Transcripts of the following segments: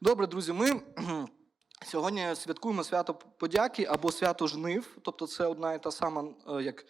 Добре, друзі, ми сьогодні святкуємо свято подяки або свято жнив, тобто це одна і та сама, е, як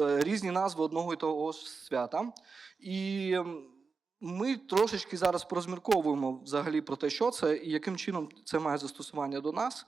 е, різні назви одного і того ж свята. І ми трошечки зараз порозмірковуємо взагалі про те, що це і яким чином це має застосування до нас.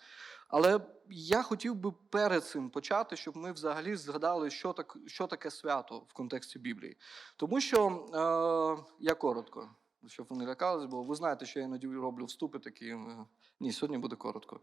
Але я хотів би перед цим почати, щоб ми взагалі згадали, що, так, що таке свято в контексті Біблії. Тому що е, я коротко, щоб ви не лякались, бо ви знаєте, що я іноді роблю вступи такі. е, Ні, сьогодні буде коротко.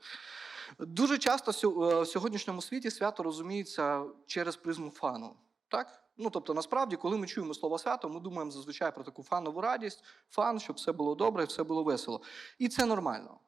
Дуже часто е, в сьогоднішньому світі свято розуміється через призму фану. Так? Ну, тобто, насправді, коли ми чуємо слово свято, ми думаємо зазвичай про таку фанову радість, фан, щоб все було добре, все було весело. І це нормально.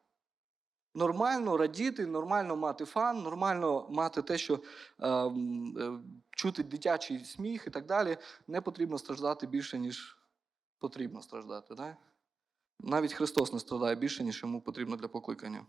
Нормально радіти, нормально мати фан, нормально мати те, що е, е, чути дитячий сміх і так далі. Не потрібно страждати більше, ніж потрібно страждати. Да? Навіть Христос не страдає більше, ніж йому потрібно для покликання.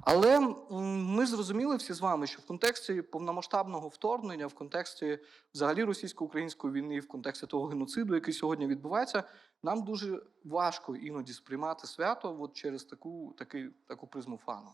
Але ми зрозуміли всі з вами, що в контексті повномасштабного вторгнення, в контексті взагалі російсько-української війни, в контексті того геноциду, який сьогодні відбувається, нам дуже важко іноді сприймати свято от через таку, такий, таку призму фану.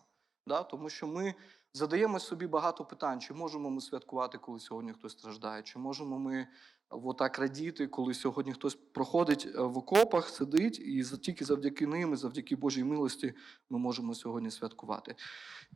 Да? Тому що ми задаємо собі багато питань, чи можемо ми святкувати, коли сьогодні хтось страждає, чи можемо ми отак радіти, коли сьогодні хтось проходить е, в окопах, сидить, і тільки завдяки ним, і завдяки Божій милості ми можемо сьогодні святкувати.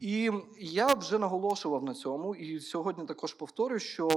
І я вже наголошував на цьому, і сьогодні також повторюю, що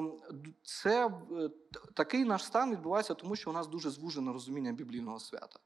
це е, такий наш стан відбувається, тому що у нас дуже звужене розуміння біблійного свята.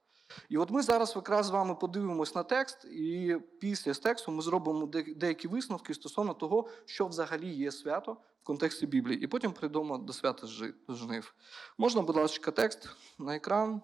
І от ми зараз якраз з вами подивимось на текст, і після з тексту ми зробимо деякі висновки стосовно того, що взагалі є свято в контексті Біблії, і потім прийдемо до свята жнив. Можна, будь ласка, текст на екран.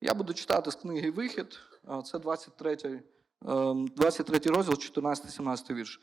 Я буду читати з книги Вихід. Це 23, ем, 23 розділ, 14-17 вірш.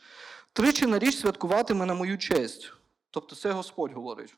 Тричі на річ святкуватиме на мою честь. Тобто це Господь говорить.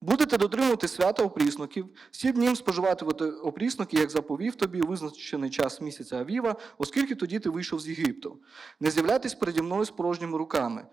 Будете дотримувати свята опрісноків, сім днів споживатимете опрісноки, як заповів тобі визначений час місяця Авіва, оскільки тоді ти вийшов з Єгипту. Не з'являйтесь переді мною з порожніми руками.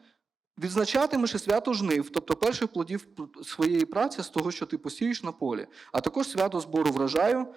Відзначатимеш свято жнив, тобто перших плодів своєї праці з того, що ти посієш на полі, а також свято збору врожаю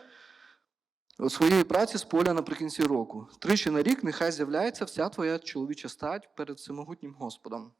своєї праці з поля наприкінці року. Тричі на рік нехай з'являється вся твоя чоловіча стать перед всемогутнім Господом.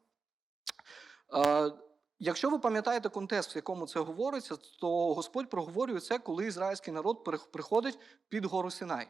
Якщо ви пам'ятаєте контекст, в якому це говориться, то Господь проговорює це, коли ізраїльський народ приходить під гору Синай.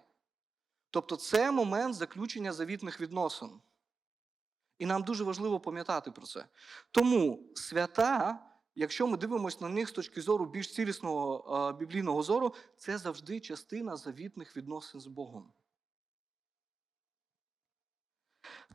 Тобто це момент заключення завітних відносин. І нам дуже важливо пам'ятати про це. Тому свята, якщо ми дивимося на них з точки зору більш цілісного е, біблійного зору, це завжди частина завітних відносин з Богом.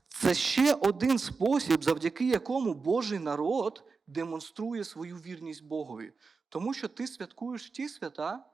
Це ще один спосіб, завдяки якому Божий народ демонструє свою вірність Богові. Тому що ти святкуєш ті свята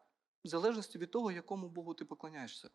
в залежності від того, якому Богу ти поклоняєшся.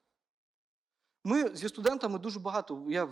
Ми зі студентами дуже багато. Я,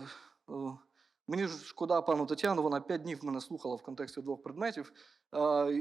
мені ж шкода пану Тетяну, вона п'ять днів мене слухала в контексті двох предметів.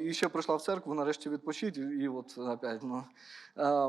І ще прийшла в церкву, нарешті відпочити, і от опять. Ну.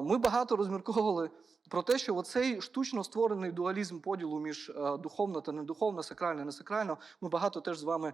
Ми багато розмірковували про те, що оцей штучно створений дуалізм поділу між е, духовно та недуховно, сакрально, несакрально, ми багато теж з вами е,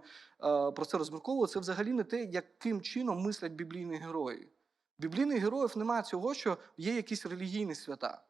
про це розмірковували. Це взагалі не те, яким чином мислять біблійні герої. Біблійних героїв немає цього, що є якісь релігійні свята.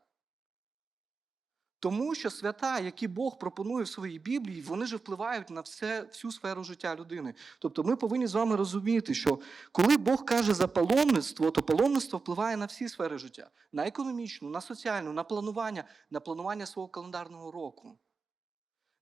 Тому що свята, які Бог пропонує в своїй Біблії, вони ж впливають на все, всю сферу життя людини. Тобто ми повинні з вами розуміти, що коли Бог каже за паломництво, то паломництво впливає на всі сфери життя: на економічну, на соціальну, на планування, на планування свого календарного року.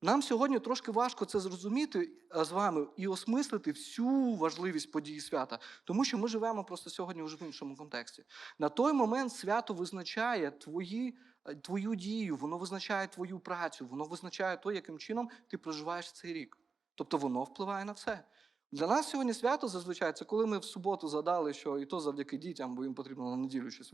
Нам сьогодні трошки важко це зрозуміти з вами і осмислити всю важливість події свята, тому що ми живемо просто сьогодні вже в іншому контексті. На той момент свято визначає твої, твою дію, воно визначає твою працю, воно визначає то, яким чином ти проживаєш цей рік. Тобто воно впливає на все. Для нас сьогодні свято зазвичай це коли ми в суботу задали, що і то завдяки дітям, бо їм потрібно на неділю щось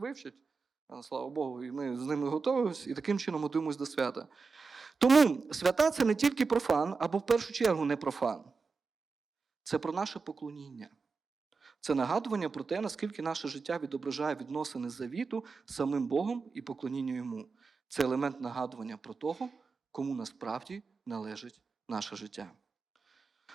вивчити. Слава Богу, і ми з ними готуємося, і таким чином готуємось до свята. Тому свята це не тільки про фан, або в першу чергу не про фан. Це про наше поклоніння. Це нагадування про те, наскільки наше життя відображає відносини завіту з самим Богом і поклоніння йому. Це елемент нагадування про того, кому насправді належить наше життя.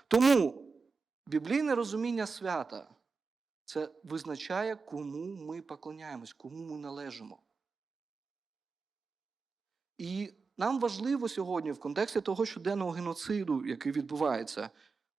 Тому біблійне розуміння свята це визначає, кому ми поклоняємось, кому ми належимо. І нам важливо сьогодні, в контексті того щоденного геноциду, який відбувається,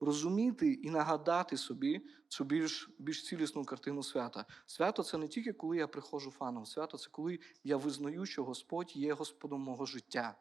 розуміти і нагадати собі цю більш, більш цілісну картину свята. Свято це не тільки коли я приходжу фаном, свято це коли я визнаю, що Господь є Господом мого життя.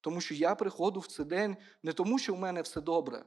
Тому що я приходжу в цей день не тому, що в мене все добре,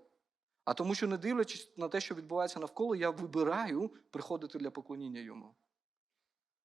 а тому, що не дивлячись на те, що відбувається навколо, я вибираю приходити для поклоніння йому.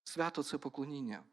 Свято це поклоніння.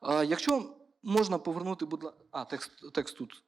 А, Якщо можна повернути, будь ласка, а, текст, текст тут.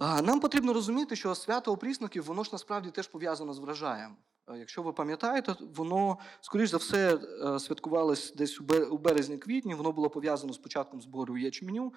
Нам потрібно розуміти, що свято опрісників, воно ж насправді теж пов'язано з врожаєм. Е, Якщо ви пам'ятаєте, воно, скоріш за все, е, святкувалось десь у бе- у березні-квітні, воно було пов'язано з початком збору ячменю.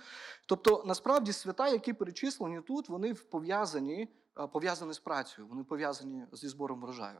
Тобто, насправді, свята, які перечислені тут, вони пов'язані, пов'язані з працею, вони пов'язані зі збором врожаю.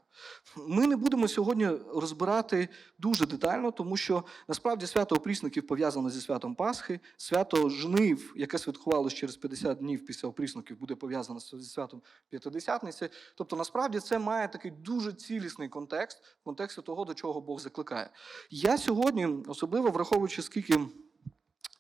Ми не будемо сьогодні розбирати дуже детально, тому що насправді свято опрісників пов'язано зі святом Пасхи, свято жнив, яке святкувалося через 50 днів після опрісників, буде пов'язано зі святом П'ятидесятниці. Тобто, насправді це має такий дуже цілісний контекст, в контексті того, до чого Бог закликає. Я сьогодні, особливо враховуючи, скільки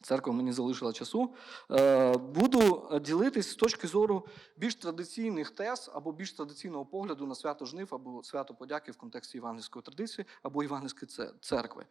церква мені залишила часу, е, буду ділитись з точки зору більш традиційних тез або більш традиційного погляду на свято жнив або свято подяки в контексті євангельської традиції або євангельської церкви.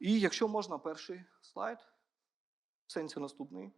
І якщо можна, перший слайд, в сенсі наступний.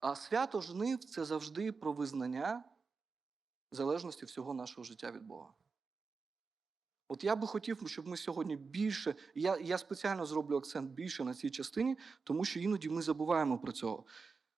А свято жнив це завжди про визнання залежності всього нашого життя від Бога. От я би хотів, щоб ми сьогодні більше, я, я спеціально зроблю акцент більше на цій частині, тому що іноді ми забуваємо про цього.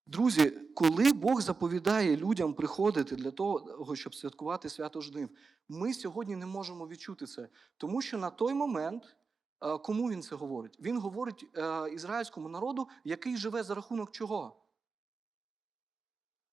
Друзі, коли Бог заповідає людям приходити для того, щоб святкувати свято жнив, ми сьогодні не можемо відчути це. Тому що на той момент, е, кому він це говорить? Він говорить е, ізраїльському народу, який живе за рахунок чого?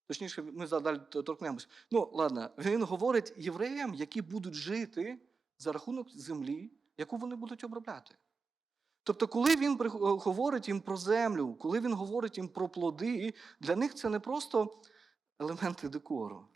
Точніше, ми далі торкнемось. Ну, ладно, він говорить євреям, які будуть жити за рахунок землі, яку вони будуть обробляти. Тобто, коли він е, говорить їм про землю, коли він говорить їм про плоди, для них це не просто елементи декору.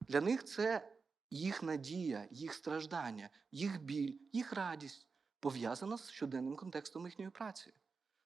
Для них це їх надія, їх страждання, їх біль, їх радість пов'язана з щоденним контекстом їхньої праці.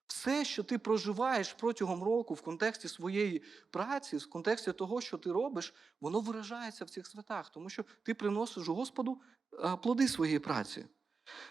Все, що ти проживаєш протягом року в контексті своєї праці, в контексті того, що ти робиш, воно виражається в цих святах, тому що ти приносиш Господу е, плоди своєї праці.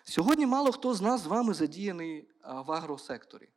Сьогодні мало хто з нас з вами задіяний е, в агросекторі.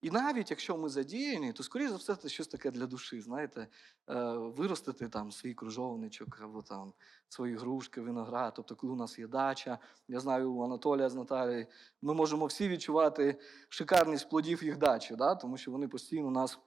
І навіть якщо ми задіяні, то, скоріше за все, це щось таке для душі, знаєте, е, виростити там свій кружовничок або там свої грушки, виноград. Тобто, коли у нас є дача, я знаю у Анатолія з Наталією, ми можемо всі відчувати шикарність плодів їх дачі, да? тому що вони постійно нас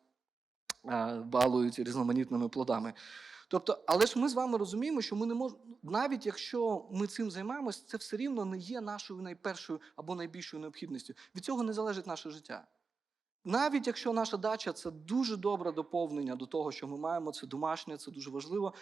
е, балують різноманітними плодами. Тобто, але ж ми з вами розуміємо, що ми не можемо, навіть якщо ми цим займаємось, це все рівно не є нашою найпершою або найбільшою необхідністю. Від цього не залежить наше життя. Навіть якщо наша дача це дуже добре доповнення до того, що ми маємо, це домашнє, це дуже важливо.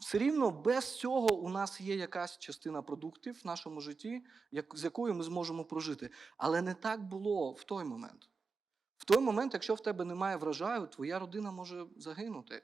Все рівно без цього у нас є якась частина продуктів в нашому житті, як, з якою ми зможемо прожити. Але не так було в той момент. В той момент, якщо в тебе немає врожаю, твоя родина може загинути.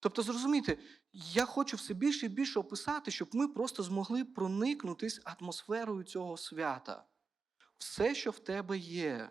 Тобто, зрозумійте, я хочу все більше і більше описати, щоб ми просто змогли проникнутись атмосферою цього свята. Все, що в тебе є,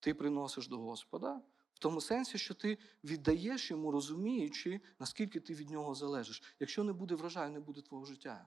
ти приносиш до Господа, в тому сенсі, що ти віддаєш йому, розуміючи, наскільки ти від нього залежиш. Якщо не буде врожаю, не буде твого життя,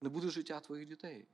не буде життя твоїх дітей.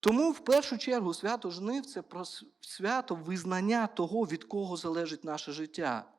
Тому в першу чергу свято жнив це про свято визнання того, від кого залежить наше життя.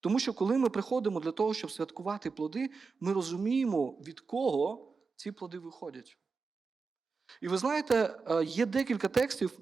Тому що коли ми приходимо для того, щоб святкувати плоди, ми розуміємо, від кого ці плоди виходять. І ви знаєте, е, є декілька текстів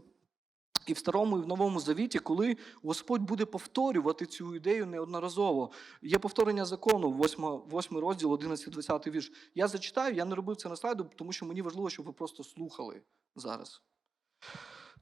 і в Старому, і в Новому Завіті, коли Господь буде повторювати цю ідею неодноразово. Є повторення закону, 8, 8 розділ, 11-20 вірш. Я зачитаю, я не робив це на слайду, тому що мені важливо, щоб ви просто слухали зараз.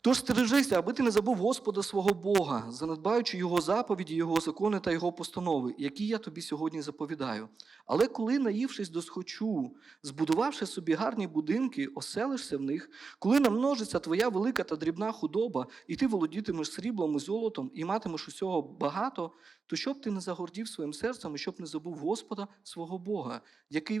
Тож стережися, аби ти не забув Господа свого Бога, занедбаючи Його заповіді, Його закони та Його постанови, які я тобі сьогодні заповідаю. Але коли, наївшись до схочу, збудувавши собі гарні будинки, оселишся в них, коли намножиться твоя велика та дрібна худоба, і ти володітимеш сріблом і золотом, і матимеш усього багато, то щоб ти не загордів своїм серцем і щоб не забув Господа свого Бога, який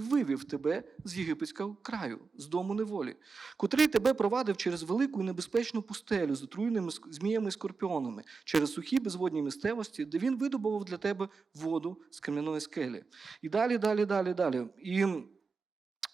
вивів тебе з єгипетського краю, з дому неволі, котрий тебе провадив через велику і небезпечну пустелю з отруєними зміями і скорпіонами, через сухі безводні місцевості, де він видобував для тебе воду з кам'яної скелі. І далі, далі, далі, далі. І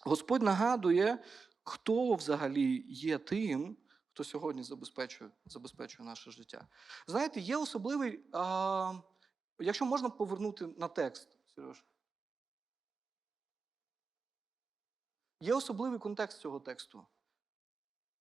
Господь нагадує, хто взагалі є тим, хто сьогодні забезпечує, забезпечує наше життя. Знаєте, є особливий, якщо можна повернути на текст, Сереж. Є особливий контекст цього тексту.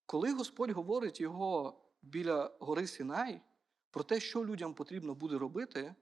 Коли Господь говорить його біля гори Сінай про те, що людям потрібно буде робити,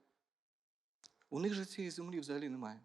у них же цієї землі взагалі немає.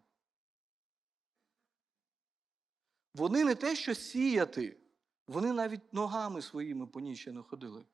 Вони не те, що сіяти, вони навіть ногами своїми по ній ще не ходили.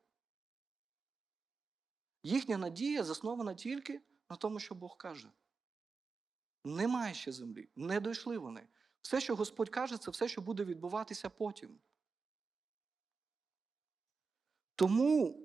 Їхня надія заснована тільки на тому, що Бог каже. Немає ще землі, не дійшли вони. Все, що Господь каже, це все, що буде відбуватися потім. Тому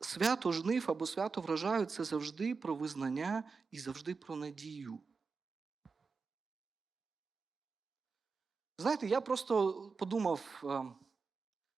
свято жнив або свято врожаю це завжди про визнання і завжди про надію. Знаєте, я просто подумав, е,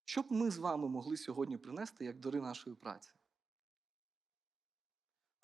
що б ми з вами могли сьогодні принести як дари нашої праці.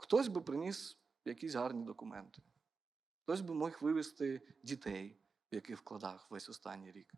Хтось би приніс якісь гарні документи, хтось би міг вивезти дітей, в яких вкладах весь останній рік.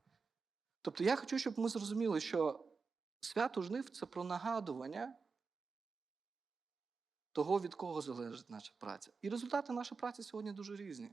Тобто я хочу, щоб ми зрозуміли, що свято жнив це про нагадування того, від кого залежить наша праця. І результати нашої праці сьогодні дуже різні.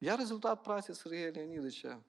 Я результат праці Сергія Леонідовича,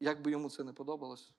як би йому це не подобалось.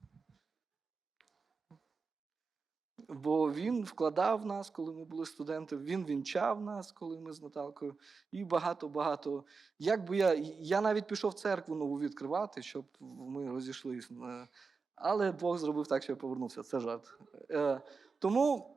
Бо він вкладав нас, коли ми були студенти, він вінчав нас, коли ми з Наталкою, і багато-багато. Як би я, я навіть пішов церкву нову відкривати, щоб ми розійшлись. е, Але Бог зробив так, що я повернувся. Це жарт. Е, Тому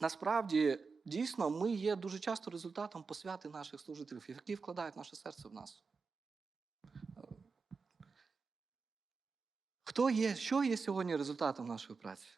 насправді дійсно ми є дуже часто результатом посвяти наших служителів, які вкладають наше серце в нас. Хто є, що є сьогодні результатом нашої праці?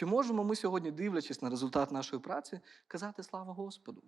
Чи можемо ми сьогодні, дивлячись на результат нашої праці, казати слава Господу?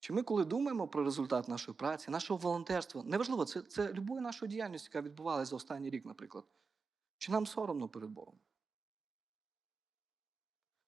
Чи ми, коли думаємо про результат нашої праці, нашого волонтерства, неважливо, це, це любої нашої діяльності, яка відбувалася за останній рік, наприклад, чи нам соромно перед Богом?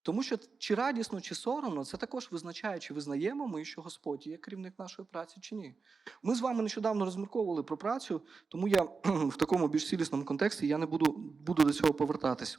Тому що чи радісно, чи соромно, це також визначає, чи визнаємо ми, що Господь є керівник нашої праці, чи ні. Ми з вами нещодавно розмірковували про працю, тому я в такому більш цілісному контексті я не буду, буду до цього повертатись.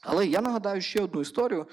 Але я нагадаю ще одну історію.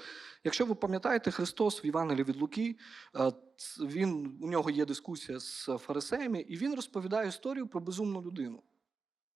Якщо ви пам'ятаєте, Христос в Євангелії від Луки, е, він, у нього є дискусія з фарисеями, і він розповідає історію про безумну людину.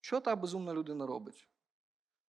Що та безумна людина робить?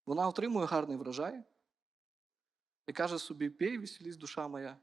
Вона отримує гарний врожай і каже собі: пій, веселісь, душа моя.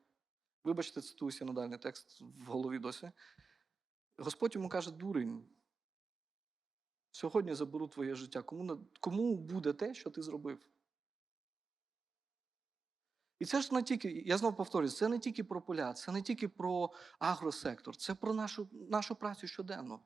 Вибачте, цитую синодальний текст в голові досі. Господь йому каже: дурень. Сьогодні заберу твоє життя. Кому, кому буде те, що ти зробив? І це ж не тільки, я знову повторюю, це не тільки про поля, це не тільки про агросектор, це про нашу, нашу працю щоденно.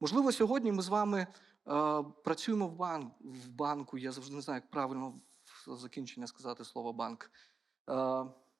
Можливо, сьогодні ми з вами е, працюємо в, банк, в банку, я завжди не знаю, як правильно в закінчення сказати слово банк. Е,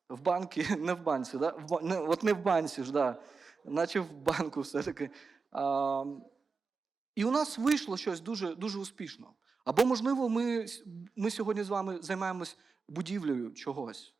в банки, не в банці, да? в, не, от не в банці ж, да. наче в банку все-таки. Е, і у нас вийшло щось дуже, дуже успішно. Або, можливо, ми, ми сьогодні з вами займаємось будівлею чогось.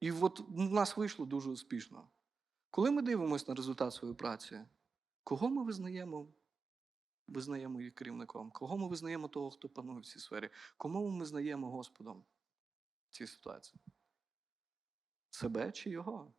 І от у нас вийшло дуже успішно. Коли ми дивимося на результат своєї праці, кого ми визнаємо, визнаємо її керівником? Кого ми визнаємо того, хто панує в цій сфері? Кому ми визнаємо Господом в цій ситуації? Себе чи його?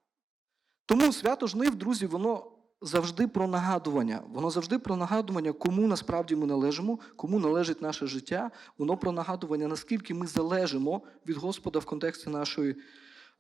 Тому свято жнив, друзі, воно завжди про нагадування. Воно завжди про нагадування, кому насправді ми належимо, кому належить наше життя. Воно про нагадування, наскільки ми залежимо від Господа в контексті нашої,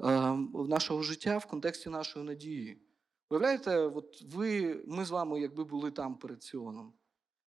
е, нашого життя, в контексті нашої надії. Уявляєте, от ви, ми з вами, якби були там перед Сіоном.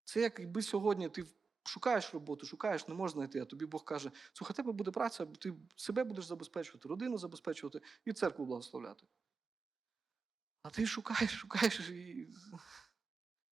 Це як якби сьогодні ти шукаєш роботу, шукаєш, не можеш знайти, а тобі Бог каже: слухай, тебе буде праця, ти себе будеш забезпечувати, родину забезпечувати і церкву благословляти. А ти шукаєш, шукаєш, і,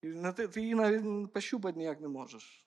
і ти її навіть пощупати ніяк не можеш.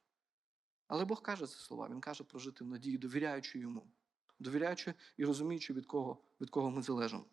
Але Бог каже ці слова, Він каже прожити в надії, довіряючи йому, довіряючи і розуміючи, від кого, від кого ми залежимо.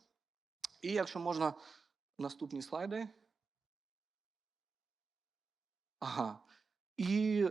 І якщо можна, наступні слайди. Ага. І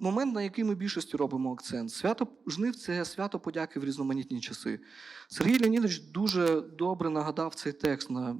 момент, на який ми більшості робимо акцент. Свято жнив це свято подяки в різноманітні часи. Сергій Леонідович дуже добре нагадав цей текст, на,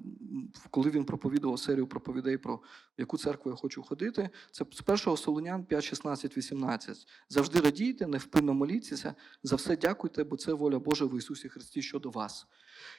коли він проповідував серію проповідей про яку церкву я хочу ходити. Це з першого Солонян 5, 16, 18. Завжди радійте, невпинно моліться, за все дякуйте, бо це воля Божа в Ісусі Христі щодо вас.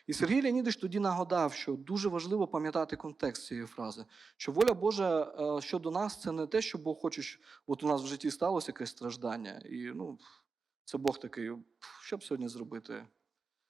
І Сергій Леонідович тоді нагадав, що дуже важливо пам'ятати контекст цієї фрази, що воля Божа е, щодо нас це не те, що Бог хоче, щ- от у нас в житті сталося якесь страждання, і ну, це Бог такий, що б сьогодні зробити?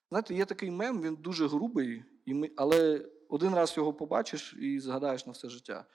Знаєте, є такий мем, він дуже грубий, і ми, але один раз його побачиш і згадаєш на все життя.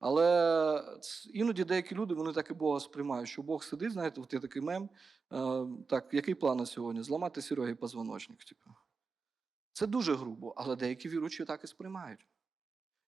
Але іноді деякі люди вони так і Бога сприймають, що Бог сидить, знаєте, от є такий мем. е, так, який план на сьогодні? Зламати Серегі позвоночник. Типу. Це дуже грубо, але деякі віруючі так і сприймають.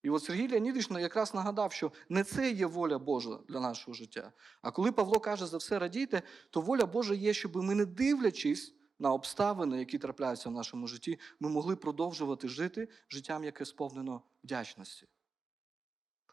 І от Сергій Леонідович якраз нагадав, що не це є воля Божа для нашого життя. А коли Павло каже за все радійте, то воля Божа є, щоб ми, не дивлячись на обставини, які трапляються в нашому житті, ми могли продовжувати жити життям, яке сповнено вдячності.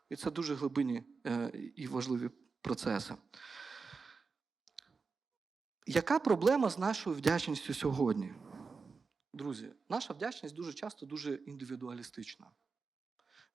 І це дуже глибинні е, і важливі процеси. Яка проблема з нашою вдячністю сьогодні? Друзі, наша вдячність дуже часто дуже індивідуалістична.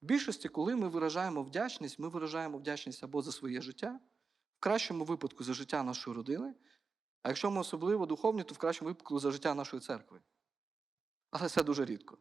В більшості, коли ми виражаємо вдячність, ми виражаємо вдячність або за своє життя, в кращому випадку за життя нашої родини, а якщо ми особливо духовні, то в кращому випадку за життя нашої церкви. Але це дуже рідко.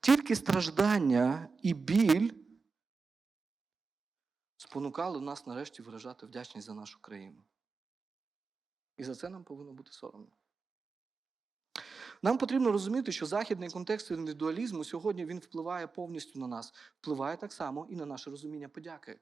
Тільки страждання і біль спонукали нас нарешті виражати вдячність за нашу країну. І за це нам повинно бути соромно. Нам потрібно розуміти, що західний контекст індивідуалізму сьогодні він впливає повністю на нас, впливає так само і на наше розуміння подяки.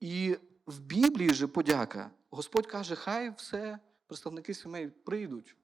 І в Біблії же подяка, Господь каже, хай все представники сімей прийдуть.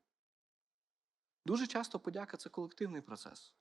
Дуже часто подяка це колективний процес.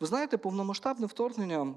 Ви знаєте, повномасштабне вторгнення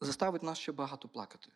заставить нас ще багато плакати.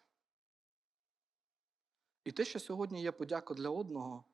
І те, що сьогодні є подяка для одного,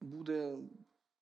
буде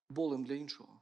болем для іншого.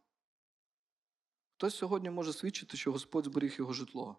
Хтось сьогодні може свідчити, що Господь зберіг його житло.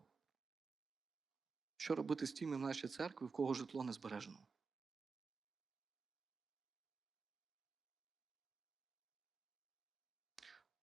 Що робити з тими в нашій церкві, в кого житло не збережено?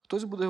Хтось буде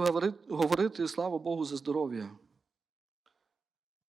говорити, слава Богу за здоров'я.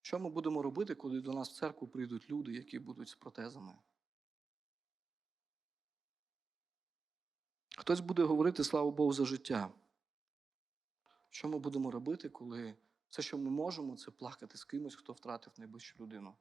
Що ми будемо робити, коли до нас в церкву прийдуть люди, які будуть з протезами? Хтось буде говорити слава Богу за життя. Що ми будемо робити, коли все, що ми можемо, це плакати з кимось, хто втратив найближчу людину?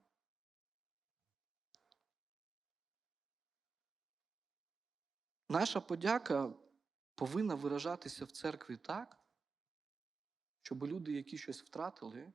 Наша подяка повинна виражатися в церкві так, щоб люди, які щось втратили,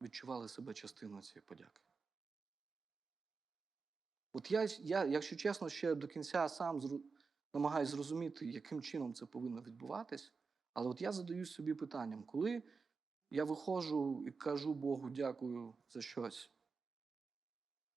відчували себе частиною цієї подяки. От я, я, якщо чесно, ще до кінця сам зру... намагаюся зрозуміти, яким чином це повинно відбуватись, але от я задаю собі питанням, коли я виходжу і кажу Богу дякую за щось,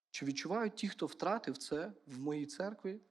чи відчувають ті, хто втратив це в моїй церкві,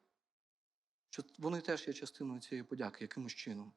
що вони теж є частиною цієї подяки якимось чином?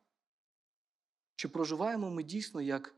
Чи проживаємо ми дійсно як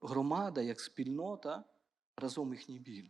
громада, як спільнота разом їхній біль?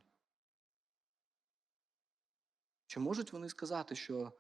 Чи можуть вони сказати, що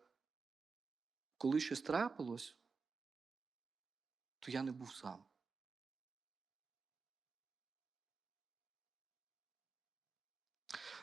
коли щось трапилось, то я не був сам?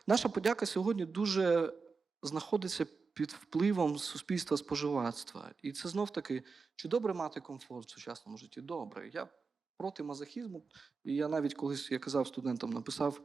Наша подяка сьогодні дуже знаходиться під впливом суспільства споживацтва. І це знов таки, чи добре мати комфорт в сучасному житті? Добре. Я проти мазохізму, і я навіть колись я казав студентам, написав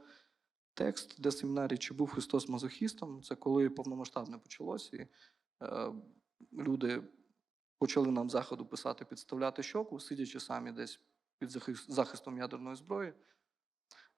текст для семінарії, чи був Христос мазохістом. Це коли повномасштабне почалось, і е, люди почали нам заходу писати, підставляти щоку, сидячи самі десь під захистом ядерної зброї.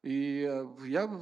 І е, я,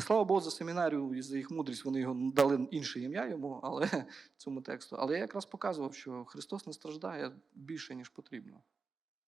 слава Богу, за семінарію і за їх мудрість вони його дали інше ім'я йому, але цьому тексту. Але я якраз показував, що Христос не страждає більше, ніж потрібно.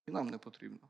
І нам не потрібно.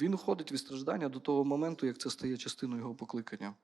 Він уходить від страждання до того моменту, як це стає частиною його покликання.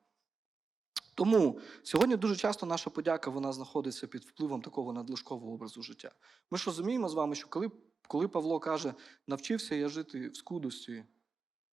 Тому сьогодні дуже часто наша подяка вона знаходиться під впливом такого надлишкового образу життя. Ми ж розуміємо з вами, що коли, коли Павло каже, навчився я жити в скудості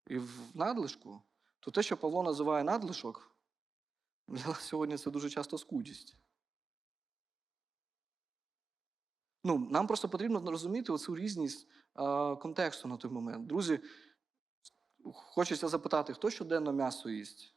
і в надлишку, то те, що Павло називає надлишок, сьогодні це дуже часто скудість. Ну, нам просто потрібно розуміти оцю різність а, контексту на той момент. Друзі, хочеться запитати, хто щоденно м'ясо їсть?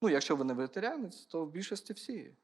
Ну, якщо ви не вегетаріанець, то в більшості всі.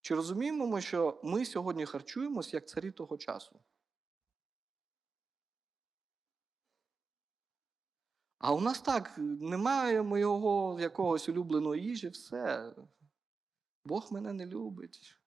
Чи розуміємо ми, що ми сьогодні харчуємось як царі того часу? А у нас так, немає моєго якогось улюбленої їжі, все. Бог мене не любить.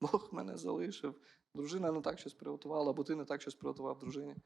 Бог мене залишив. Дружина не так щось приготувала, або ти не так щось приготував дружині.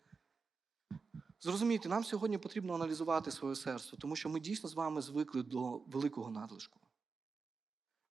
Зрозумійте, нам сьогодні потрібно аналізувати своє серце, тому що ми дійсно з вами звикли до великого надлишку.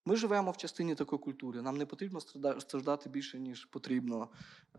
Ми живемо в частині такої культури, нам не потрібно страждати більше, ніж потрібно.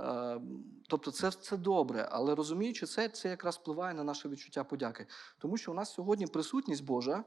Е, Тобто це, це добре, але розуміючи це, це якраз впливає на наше відчуття подяки. Тому що у нас сьогодні присутність Божа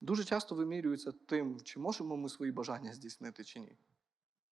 дуже часто вимірюється тим, чи можемо ми свої бажання здійснити чи ні.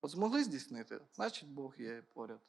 От змогли здійснити, значить Бог є поряд.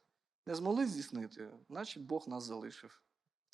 Не змогли здійснити, значить Бог нас залишив.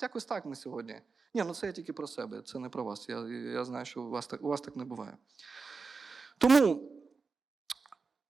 Якось так ми сьогодні. Ні, ну це я тільки про себе, це не про вас. Я, я знаю, що у вас, так, у вас так не буває. Тому,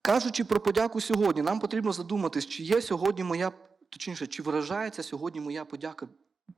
кажучи про подяку сьогодні, нам потрібно задуматись, чи є сьогодні моя, точніше, чи виражається сьогодні моя подяка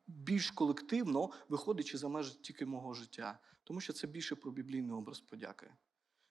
більш колективно, виходячи за межі тільки мого життя. Тому що це більше про біблійний образ подяки.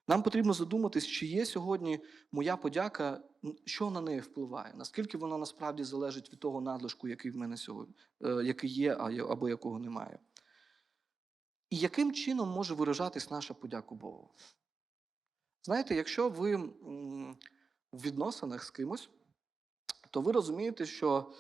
Нам потрібно задуматись, чи є сьогодні моя подяка, що на неї впливає, наскільки вона насправді залежить від того надлишку, який в мене сьогодні, е, який є, або якого немає. І яким чином може виражатись наша подяка Богу? Знаєте, якщо ви в відносинах з кимось, то ви розумієте, що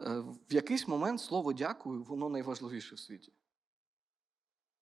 е, в якийсь момент слово дякую, воно найважливіше в світі.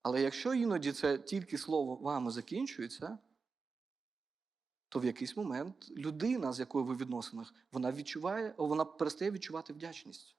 Але якщо іноді це тільки слово вами закінчується, то в якийсь момент людина, з якою ви в відносинах, вона відчуває, вона перестає відчувати вдячність.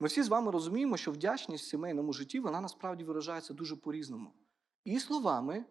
Ми всі з вами розуміємо, що вдячність в сімейному житті вона насправді виражається дуже по-різному. І словами,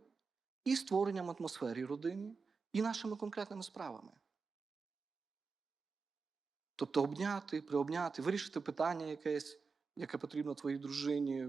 і створенням атмосфери родині, і нашими конкретними справами. Тобто обняти, приобняти, вирішити питання якесь, яке потрібно твоїй дружині,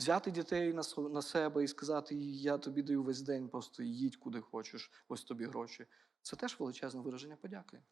взяти дітей на, себе і сказати, я тобі даю весь день, просто їдь куди хочеш, ось тобі гроші. Це теж величезне вираження подяки.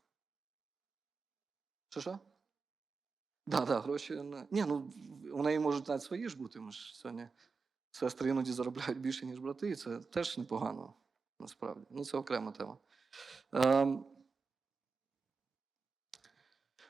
Що що? Да, да, гроші. Ні, ну у неї можуть навіть свої ж бути. Ми ж сьогодні сестри іноді заробляють більше, ніж брати, і це теж непогано, насправді. Ну, це окрема тема. Ем,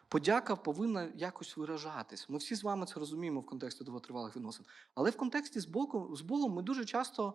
подяка повинна якось виражатись. Ми всі з вами це розуміємо в контексті довготривалих відносин. Але в контексті з Богом, з Богом ми дуже часто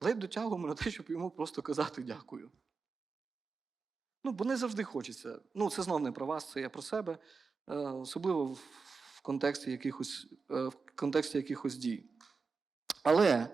ледь дотягуємо на те, щоб йому просто казати дякую. Ну, бо не завжди хочеться. Ну, це знов не про вас, це я про себе, е, особливо в, контексті якихось, е, в контексті якихось дій. Але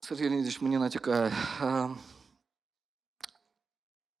Сергій Леонідович мені натякає.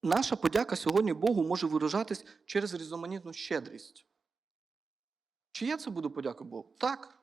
Наша подяка сьогодні Богу може виражатись через різноманітну щедрість. Чи є це буде подяка Богу? Так.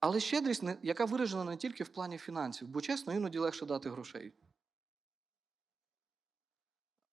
Але щедрість, яка виражена не тільки в плані фінансів, бо чесно, іноді легше дати грошей.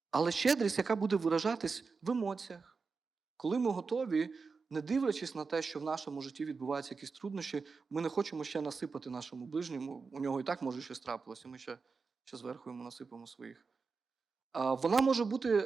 Але щедрість, яка буде виражатись в емоціях, коли ми готові, не дивлячись на те, що в нашому житті відбуваються якісь труднощі, ми не хочемо ще насипати нашому ближньому. У нього і так може щось трапилося, ми ще, ще зверху йому насипемо своїх. Вона може бути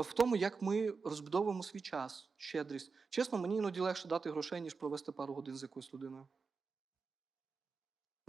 в тому, як ми розбудовуємо свій час, щедрість. Чесно, мені іноді легше дати грошей, ніж провести пару годин з якоюсь людиною.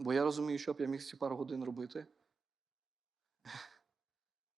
Бо я розумію, що б я міг ці пару годин робити.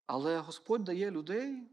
Але Господь дає людей,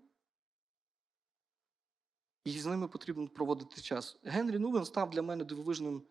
і з ними потрібно проводити час. Генрі Нувен став для мене дивовижним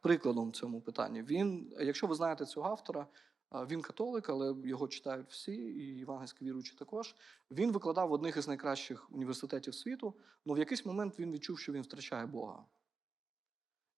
прикладом в цьому питанні. Він, якщо ви знаєте цього автора, він католик, але його читають всі, і євангельські віруючі також. Він викладав в одних із найкращих університетів світу, але в якийсь момент він відчув, що він втрачає Бога.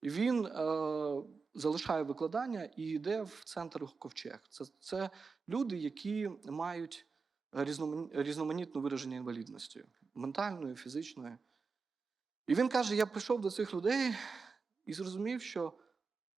І він е, залишає викладання і йде в центр ковчег. Це, це люди, які мають різноман- різноманітну вираження інвалідності ментальної, фізичної. І він каже: я прийшов до цих людей, і зрозумів, що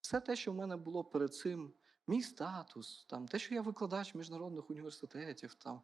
все те, що в мене було перед цим, мій статус, там, те, що я викладач міжнародних університетів, там,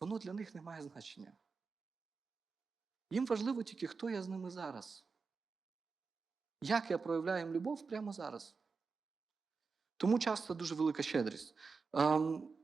воно для них не має значення. Їм важливо тільки, хто я з ними зараз. Як я проявляю їм любов прямо зараз. Тому часто дуже велика щедрість. Ем,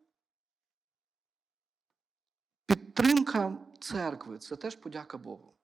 Підтримка церкви це теж подяка Богу.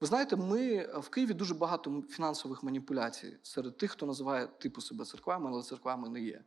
Ви знаєте, ми в Києві дуже багато фінансових маніпуляцій серед тих, хто називає типу себе церквами, але церквами не є.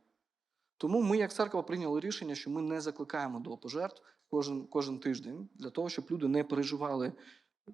Тому ми, як церква, прийняли рішення, що ми не закликаємо до пожертв кожен, кожен тиждень для того, щоб люди не переживали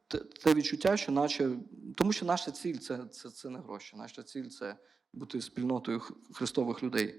те, те відчуття, що наче. Тому що наша ціль це, це, це не гроші, наша ціль це бути спільнотою Христових людей.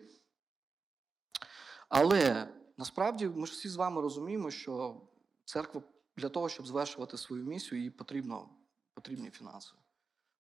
Але насправді ми ж всі з вами розуміємо, що церква для того, щоб звершувати свою місію, їй потрібно, потрібні фінанси.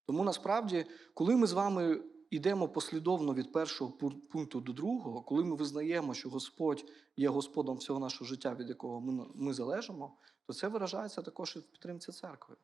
Тому насправді, коли ми з вами йдемо послідовно від першого пункту до другого, коли ми визнаємо, що Господь є Господом всього нашого життя, від якого ми, ми залежимо, то це виражається також і в підтримці церкви.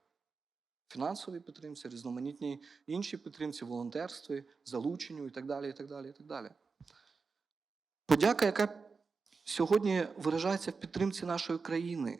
Фінансовій підтримці, різноманітній іншій підтримці, волонтерстві, залученню і так далі. І так далі, і так далі. Подяка, яка сьогодні виражається в підтримці нашої країни.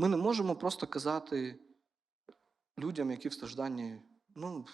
Ми не можемо просто казати людям, які в стражданні, ну,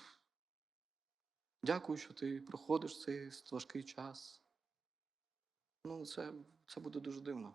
дякую, що ти проходиш цей важкий час. Ну, це, це буде дуже дивно.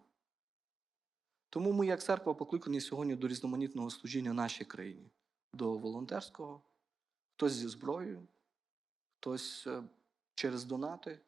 Тому ми, як церква, покликані сьогодні до різноманітного служіння нашій країні, до волонтерського, хтось зі зброєю, хтось е, через донати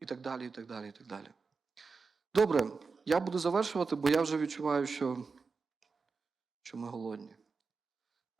і так далі, і так далі, і так далі. Добре, я буду завершувати, бо я вже відчуваю, що, що ми голодні.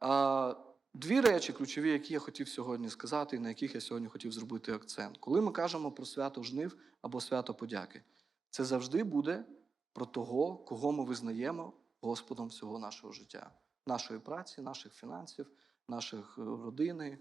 А, дві речі ключові, які я хотів сьогодні сказати, і на яких я сьогодні хотів зробити акцент. Коли ми кажемо про свято жнив або свято подяки, це завжди буде про того, кого ми визнаємо Господом всього нашого життя, нашої праці, наших фінансів, наших е, родини.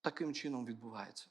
Таким чином відбувається.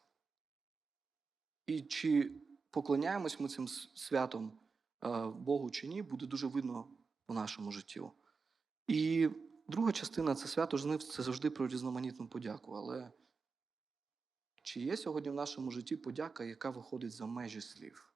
І чи поклоняємось ми цим святом е, Богу чи ні, буде дуже видно по нашому життю. І друга частина це свято жнив, це завжди про різноманітну подяку. Але чи є сьогодні в нашому житті подяка, яка виходить за межі слів?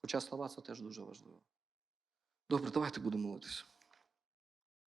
Хоча слова це теж дуже важливо. Добре, давайте будемо молитися.